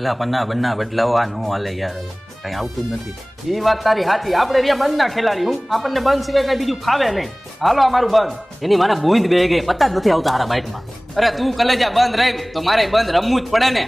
પેલા પન્ના બન્ના બદલાવો આ નો હાલે યાર હવે. કઈ આવતું જ નથી. એ વાત તારી સાચી આપણે રહ્યા બંધ ના ખેલાડી હું? આપણને બંધ સિવાય કઈ બીજું ફાવે નહીં. હાલો અમારું બંધ. એની મને બૂંદ બે ગઈ પતા જ નથી આવતા હારા બાઇટમાં અરે તું કલેજા બંધ રહી તો મારે બંધ રમવું જ પડે ને.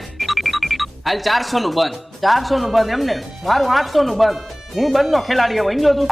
હાલ ચારસો નું બંધ ચારસો નું? બંધ એમને મારું આઠસો નું બંધ. હું બંધ નો ખેલાડી હવે સમજો તું.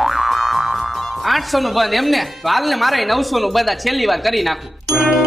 આઠસો નું બંધ એમને તો હાલ ને મારે નવસો નું બંધ આ છેલ્લી વાર કરી નાખું.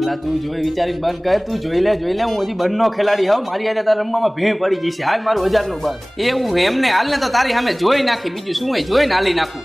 પેલા તું જોઈ વિચારીને બંધ કહે તું જોઈ લે જોઈ લે હું હજી બંધનો ખેલાડી હોઉં મારી આજે તારા રમવામાં ભીણ પડી જશે. હા હાલ મારું હજારનું બંધ એવું હે એમને હાલ ને તો તારી સામે જોઈ નાખી બીજું શું હોય? જોઈને હાલી નાખું.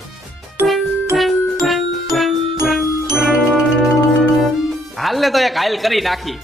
હાલ ને તો એક હાલ કરી નાખી.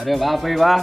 અરે વાહ ભાઈ વાહ.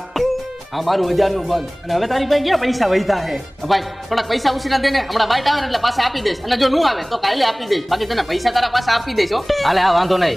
આ મારું હજારનું બંધ અને હવે તારી પાસે ક્યાં પૈસા વૈધા હે? ભાઈ થોડાક પૈસા ઉછીના દે ને. હમણાં બાઈટ આવે ને એટલે પાછા આપી દઈશ. અને જો નું આવે તો કાલે આપી દઈશ. બાકી તને પૈસા તારા પાસે આપી દઈશ હાલે હા વાંધો નહીં.